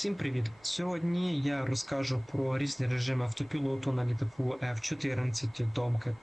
Всім привіт! Сьогодні я розкажу про різні режими автопілоту на літаку F-14 Tomcat.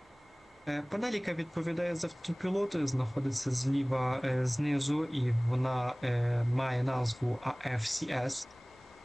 Е, Панель, яка відповідає за автопілоти, знаходиться зліва е, знизу, і вона е, має назву AFCS.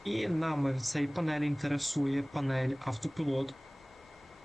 І нам цій панелі інтересує панель автопілот,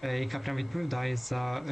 яка прям відповідає за,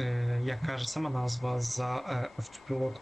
як каже сама назва, за автопілот.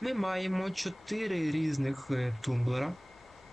Ми маємо чотири різних тумблера.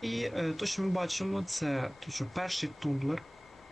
І е, то, що ми бачимо, це то, що перший тумблер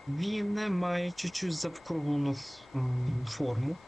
він не має чуть-чуть завкруглену форму.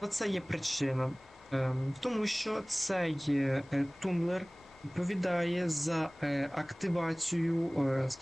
На це є причина. Ем, тому що цей е, тумблер відповідає за е, активацію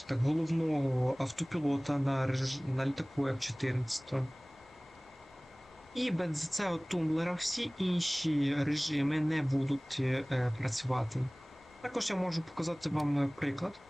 так, головного автопілота на, на літаку F-14. І без цього тумблера всі інші режими не будуть працювати. Також я можу показати вам е, приклад.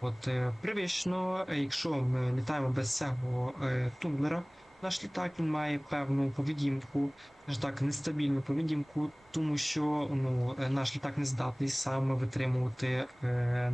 От е, привично, е, якщо ми літаємо без цього тумблера, наш літак він має певну поведінку, скажімо так, нестабільну поведінку, тому що ну, наш літак не здатний саме витримувати е,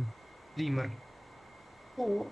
рімер.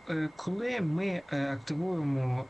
Е, коли ми активуємо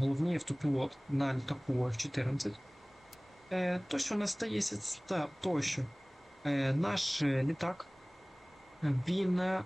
головний автопілот на літаку F-14, е, то що настається, це то, що наш літак він е,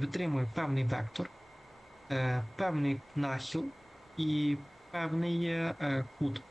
витримує певний вектор, е, певний нахил і певний е, кут.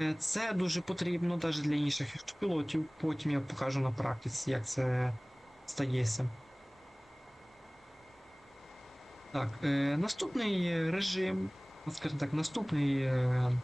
Е, Це дуже потрібно навіть для інших автопілотів. Потім я покажу на практиці, як це стається. Так, е, наступний режим, скажімо так, наступний е,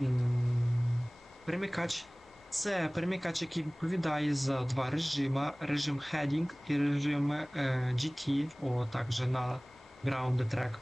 м, перемикач це перемикач, який відповідає за два режима: режим Heading і режим е, GT, о, також на Ground Track.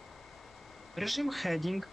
Режим Heading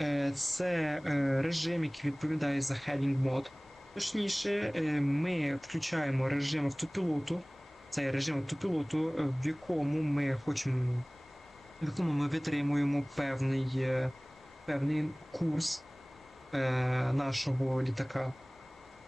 е, це е, режим, який відповідає за Heading мод. Точніше, е, ми включаємо режим автопілоту. Цей режим автопілоту, е, в якому ми хочемо, в якому ми витримуємо певний, е, певний курс е, нашого літака.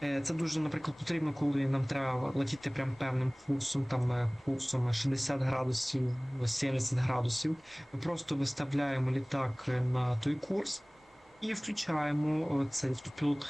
Е, Це дуже, наприклад, потрібно, коли нам треба летіти прям певним курсом, там е, курсом 60 градусів, 70 градусів. Ми просто виставляємо літак е, на той курс і включаємо е, цей автопілот.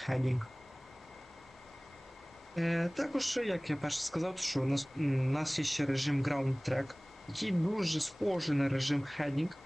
Е, Також, як я перше сказав, що у нас, у нас є ще режим Ground Track, який дуже схожий на режим heading,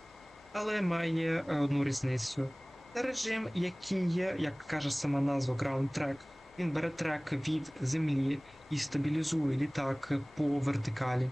але має е, одну різницю. Це режим, який є, як каже сама назва Ground Track, він бере трек від землі і стабілізує літак по вертикалі.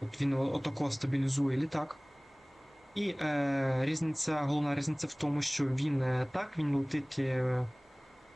От він отако стабілізує літак. І е, різниця, головна різниця в тому, що він е, так, він летить е,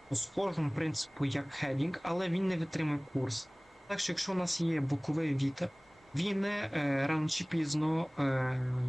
по схожому принципу, як хедінг, але він не витримує курс. Так що, якщо у нас є боковий вітер, він е, рано чи пізно е,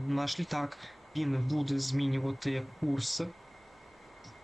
наш літак він буде змінювати курс.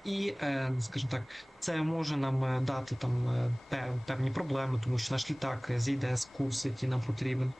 І, е, скажімо так, це може нам е, дати там е, певні проблеми, тому що наш літак зійде з курсу, який нам потрібен.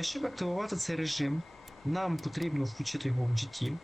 Щоб активувати цей режим, нам потрібно включити його в GT.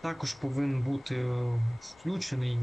Також повинен бути включений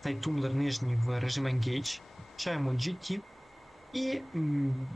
цей тумблер нижній в режим Engage. Включаємо GT. І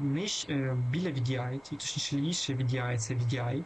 ниж, біля VDI, точніше лівіше VDI це VDI,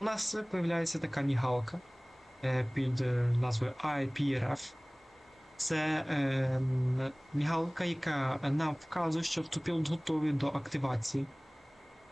у нас з'являється така мігалка під е, назвою IPRF. Це е, мігалка, яка нам вказує, що автопілот готовий до активації.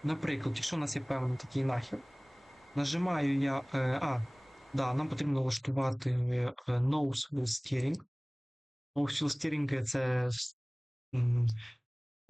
Наприклад, якщо у нас є певний такий нахил, нажимаю я. Е, а, да, нам потрібно налаштувати е, Nose Wheel Steering. Nose Wheel Steering це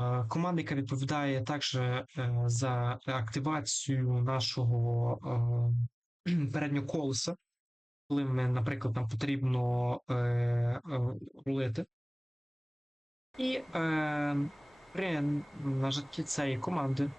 е, команда, яка відповідає також е, за активацію нашого е, переднього колеса коли ми, наприклад, нам потрібно е, е, рулити. І е, при нажатті цієї команди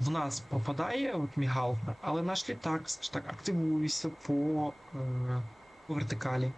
в нас пропадає от мігалка, але наш літак так, активується по, е, по вертикалі.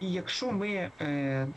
І якщо ми, е,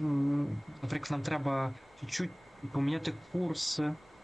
наприклад, нам треба чуть-чуть поміняти курс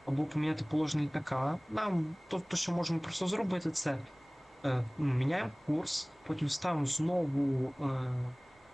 або поміняти положення літака, нам то, то що можемо просто зробити, це міняємо курс, потім ставимо знову е,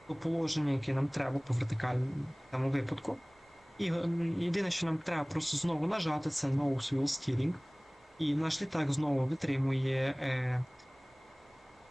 то положення, яке нам треба по вертикальному випадку. І е, єдине, що нам треба просто знову нажати, це Nose Wheel Steering. І наш літак знову витримує е,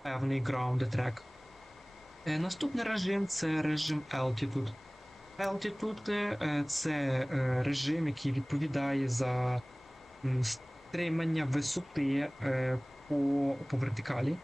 певний ground track. Е, наступний режим це режим Altitude. Altitude е, це е, режим, який відповідає за стримання висоти е, по, по вертикалі.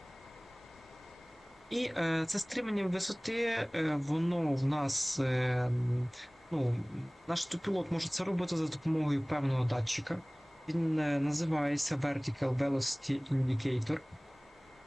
І е, це стримання висоти, е, воно в нас. Е, ну, наш автопілот може це робити за допомогою певного датчика. Він е, називається Vertical Velocity Indicator.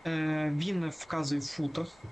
Е, він вказує в футах.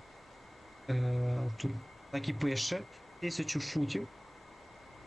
Е, тут так і пише 1000 футів.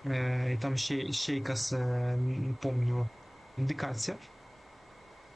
Е, і там ще, ще якась, е, помню, індикація.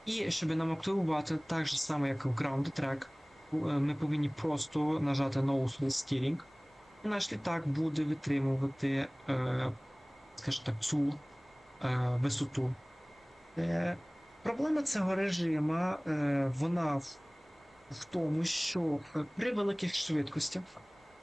І щоб нам активувати так же само, як в Ground Track, е, ми повинні просто нажати No Full Steering. І наш літак буде витримувати, е, скажімо так, цю е, висоту. Проблема цього режима, вона в, тому, що при великих швидкостях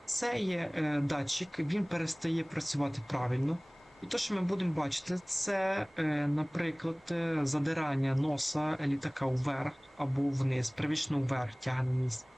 цей датчик він перестає працювати правильно. І те, що ми будемо бачити, це, е, наприклад, е, задирання носа літака вверх або вниз, привічно вверх тягненість.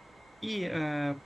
І е,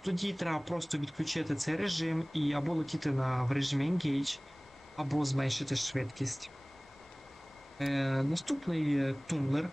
тоді треба просто відключити цей режим і або летіти на в режимі Engage, або зменшити швидкість. Е, наступний тумблер,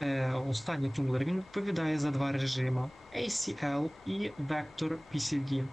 е, останній тумблер, він відповідає за два режими ACL і Vector PCD.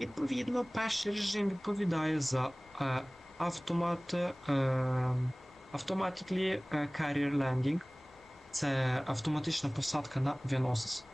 Відповідно, перший режим відповідає за е, автомат, е, Automatically Carrier Landing. Це автоматична посадка на авіаносець.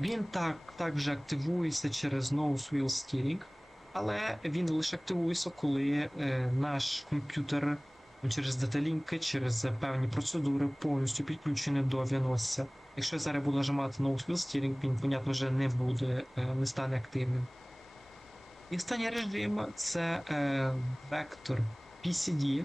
Він так, також активується через Nose Wheel Steering, але він лише активується, коли е, наш комп'ютер ну, через даталінки, через певні процедури повністю підключений до авіаносця. Якщо я зараз буду нажимати Nose Wheel Steering, він, понятно, вже не буде, е, не стане активним. І останній режим це е, Vector PCD.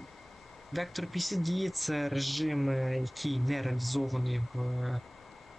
Vector PCD це режим, е, який не реалізований в,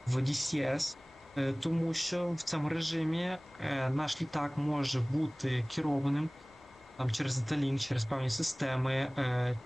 в DCS. Е, Тому що в цьому режимі е, наш літак може бути керованим там, через Datalink, через певні системи е,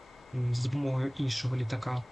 з допомогою іншого літака.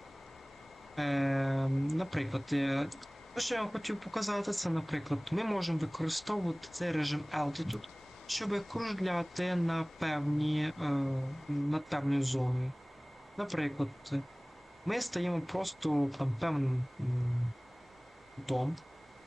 Е, наприклад, е, що я вам хотів показати, це, наприклад, ми можемо використовувати цей режим Altitude, щоб кружляти на певні, е, над певною зоною. Наприклад, ми стаємо просто там певним м, кутом,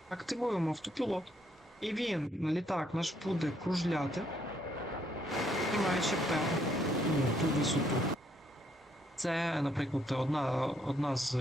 активуємо автопілот, і він, літак наш буде кружляти, тримаючи певну ну, ту висоту. Це, наприклад, одна, одна з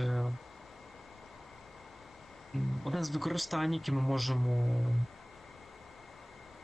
одне з використань, які ми можемо.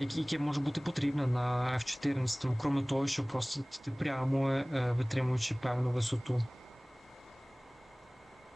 Яке може бути потрібне на F14, крім того, що просто ти прямо е, витримуючи певну висоту.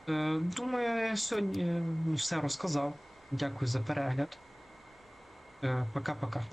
Е, Думаю, я сьогодні е, все розказав. Дякую за перегляд. Пока-пока.